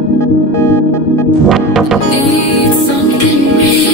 Need something real.